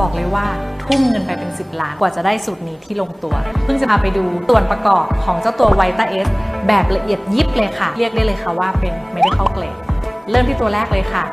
บอกเลยว่าทุ่มเงินไปเป็น 10 ล้านกว่าจะได้สูตรนี้ที่ลงตัว เพิ่งจะพาไปดูส่วนประกอบของเจ้าตัวไวต้าเอสแบบละเอียดยิบเลยค่ะ เรียกได้เลยค่ะว่าเป็น medical grade เริ่มที่ตัวแรกเลยค่ะ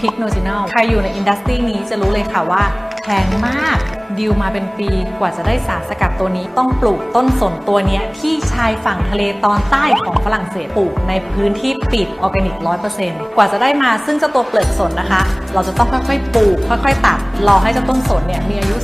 พิกโนจินลใครอยู่ในอินดัสตรีนี้จะรู้เลยค่ะว่าแพงมากดิวมาเป็นปีกว่าจะได้สารสกัด ตัวนี้ต้องปลูกต้นสนตัวนี้ที่ชายฝั่งทะเลตอนใต้ของฝรั่งเศสปลูกในพื้นที่ปิดออร์แกนิก 100%กว่าจะได้มาซึ่งเจ้าตัวเปลือกสนนะคะ เราจะต้องค่อยๆปลูก ค่อยๆ ตัดรอให้เจ้าต้นสนเนี่ยมีอายุ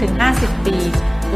30-50 ปี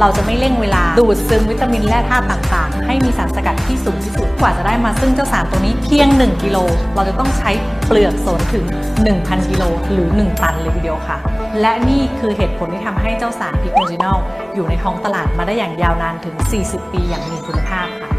เราจะไม่เร่งเวลาดูดซึมวิตามินแร่ธาตุต่างๆ ให้มีสารสกัดที่สูงที่สุดกว่าจะได้มาซึ่งเจ้าสารตัวนี้เพียง 1 กิโล เราจะต้องใช้เปลือกสนถึง 1,000 กิโลหรือ 1 ตันเลยทีเดียวค่ะ และนี่คือเหตุผลที่ทำให้เจ้าสารพิกโนจิน a ลอยู่ในท้องตลาดมาได้อย่างยาวนานถึง 40 ปีอย่างมีคุณภาพค่ะ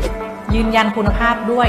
ยืนยันคุณภาพด้วย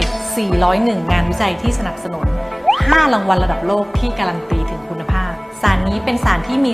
401 งานวิจัยที่สนับสนุน 5 รางวัลระดับโลกที่การันตีถึงคุณภาพ สารนี้เป็นสารที่มี